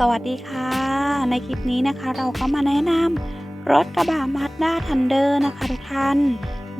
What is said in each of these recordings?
สวัสดีค่ะ ในคลิปนี้นะคะ เราก็มาแนะนำรถกระบะมา z ด้าทันเดอร์นะคะทุกท่าน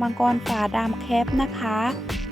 มังกรฝาดำแคปนะคะ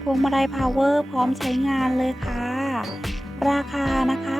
พวงมาลัยพาวเวอร์พร้อมใช้งานเลยค่ะ ราคานะคะ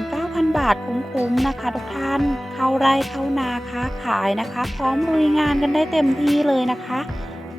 89,000 บาทคุ้มๆนะคะ ทุกท่าน เข้าไร่เข้านาค้าขายนะคะ พร้อมลุยงานกันได้เต็มที่เลยนะคะ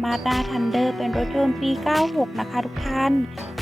มาด้าทันเดอร์เป็นรถยนต์ปี 96 นะคะทุกท่าน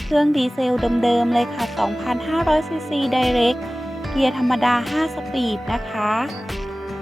เครื่องดีเซลเดิมๆเลยค่ะ 2,500ซีซี Direct เกี เกียร์ธรรมดา 5 สปีดนะคะ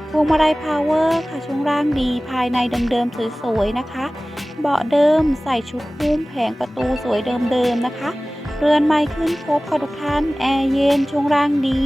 พวงมาลัยพาวเวอร์ค่ะช่วงล่างดีภายในเดิมๆสวยๆนะคะ เบาะเดิมใส่ชุดหุ้มแผงประตูสวยเดิมๆนะคะ เรือนไม้ขึ้นครบค่ะทุกท่านแอร์เย็นช่วงล่างดี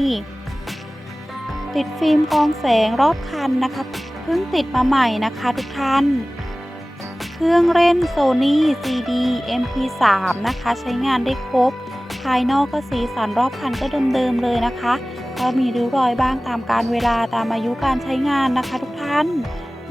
ติดฟิล์มกองแสงรอบคันนะคะเพิ่งติดมาใหม่นะคะทุกท่าน เครื่องเล่น Sony CD MP3 นะคะ ใช้งานได้ครบายนอกก็สีสันรอบคันก็เดิมๆเลยนะคะ ก็มีริ้วรอยบ้างตามการเวลาตามอายุการใช้งานนะคะ ทุกท่าน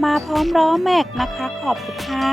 มาพร้อมล้อแม็กนะคะขอบ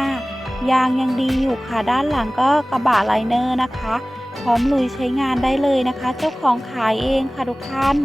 15 ยางยังดีอยู่ค่ะด้านหลังก็กระบะไลเนอร์นะคะ พร้อมลุยใช้งานได้เลยนะคะ เจ้าของขายเองค่ะทุกท่าน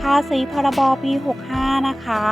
ภาษีพรบปี 65 นะคะ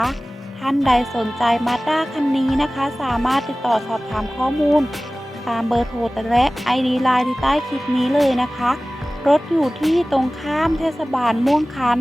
ท่านใดสนใจมาด้าคันนี้นะคะ สามารถติดต่อสอบถามข้อมูล ตามเบอร์โทรและ ID ไลน์ที่ใต้คลิปนี้เลยนะคะ รถอยู่ที่ตรงข้ามเทศบาลม่วงคัน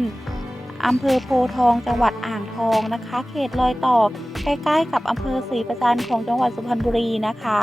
อำเภอโพทองจังหวัดอ่างทองนะคะ เขตรอยต่อใกล้ๆกับอำเภอศรีประจันของจังหวัดสุพรรณบุรีนะคะ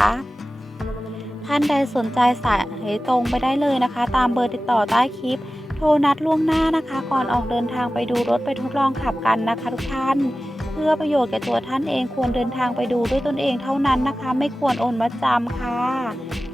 ท่านใดสนใจสายตรงไปได้เลยนะคะ ตามเบอร์ติดต่อใต้คลิป โทรนัดล่วงหน้านะคะ ก่อนออกเดินทางไปดูรถไปทดลองขับกันนะคะทุกท่าน พื่อประโยชน์แก่ตัวท่านเองควรเดินทางไปดูด้วยตนเองเท่านั้นนะคะ ไม่ควรโอนมาจำค่ะ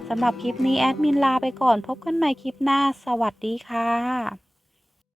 สำหรับคลิปนี้แอดมินลาไปก่อนพบกันใหม่คลิปหน้า สวัสดีค่ะ